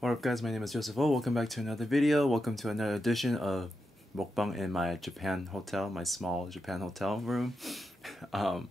What up guys, my name is Joseph O. Welcome back to another video. Welcome to another edition of Mukbang in my Japan hotel, my small Japan hotel room. Um,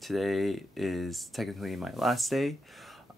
today is technically my last day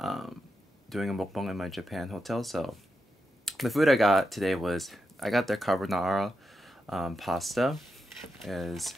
um, doing a mukbang in my Japan hotel. So the food I got today was, I got the carbonara um, pasta as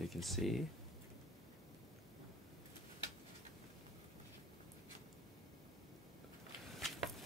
you can see.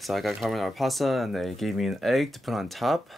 So I got carbonara pasta, and they gave me an egg to put on top,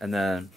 and then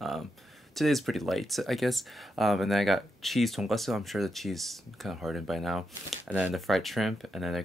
um, today's pretty light, I guess. Um, and then I got cheese tonkatsu. I'm sure the cheese kind of hardened by now, and then the fried shrimp, and then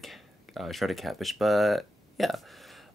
a uh, shredded cabbage. But yeah,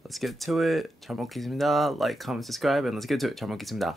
let's get to it. 잘 먹겠습니다. Like, comment, subscribe, and let's get to it. 잘 먹겠습니다.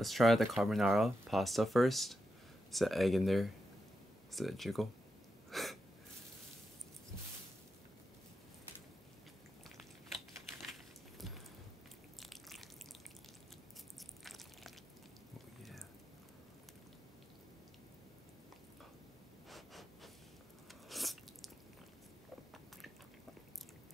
Let's try the carbonara pasta first. Is the egg in there? Is it a jiggle?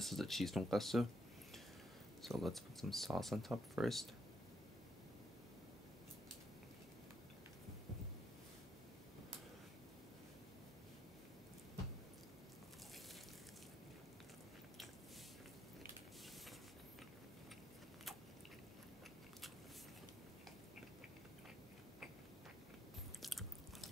This is a cheese tonkatsu. So let's put some sauce on top first.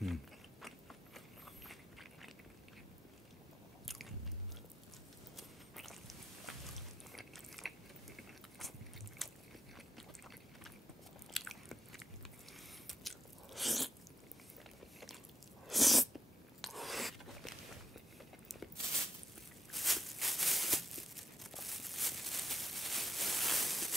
Hmm.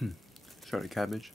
Shredded cabbage.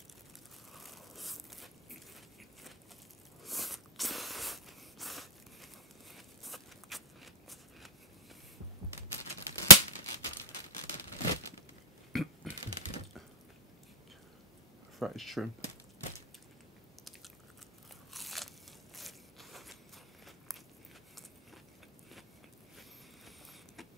Fried shrimp.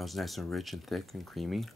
That was nice and rich and thick and creamy.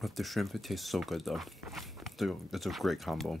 With the shrimp, it tastes so good though. It's a great combo.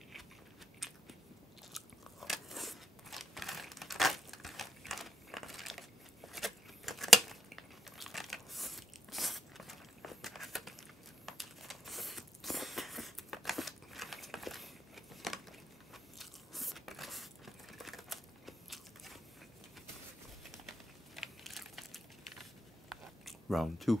round two.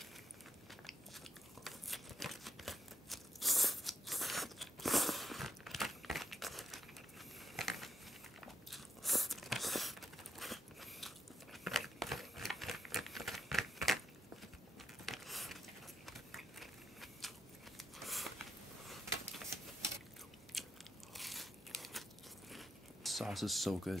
Sauce is so good.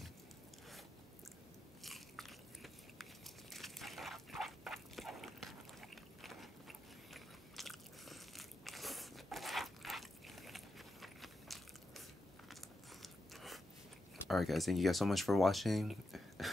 Alright guys, thank you guys so much for watching.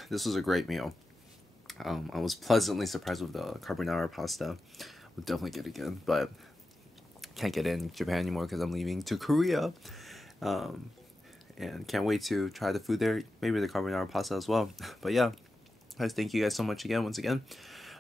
This was a great meal. Um, I was pleasantly surprised with the carbonara pasta. We'll definitely get it again, but can't get in Japan anymore because I'm leaving to Korea. Um, and can't wait to try the food there. Maybe the carbonara pasta as well. But yeah, guys, thank you guys so much again, once again.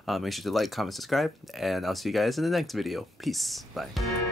Uh, make sure to like, comment, subscribe, and I'll see you guys in the next video. Peace. Bye.